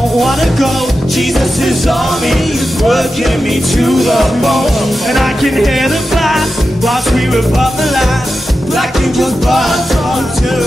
don't wanna go. Jesus' is army is working me to the bone. And I can hear the blast whilst we rip up the line. Black angels burn on too.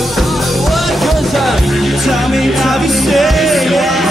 Tell me how you say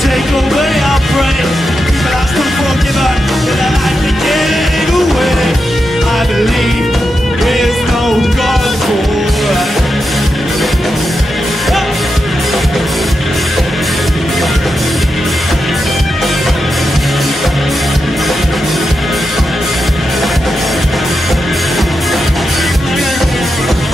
take away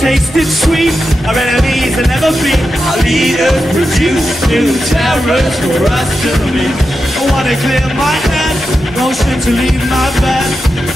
tasted sweet, our enemies will never be. Our leaders produce new terrors for us to meet. I wanna clear my head, motion to leave my bed.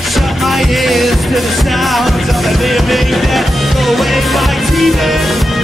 Shut my ears to the sounds of the living dead. Go away my TV,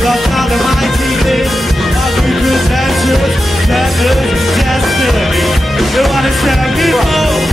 lock out of my TV. Our representatives, members, destiny. You wanna send me home?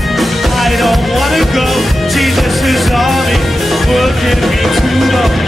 I don't wanna go. Jesus is army, working me to the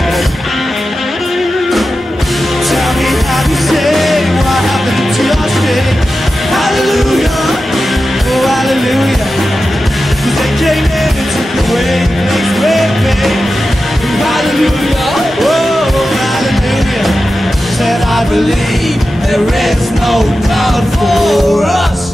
believe there is no God for us.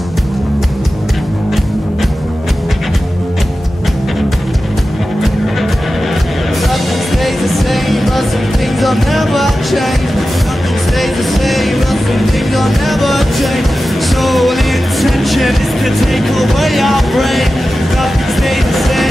Something stays the same, but some things will never change. Something stays the same, but some things will never change. So the intention is to take away our brain. Nothing stays the same.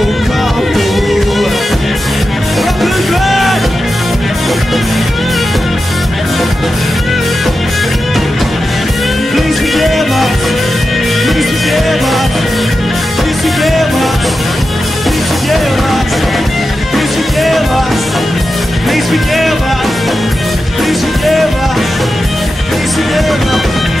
felicidad.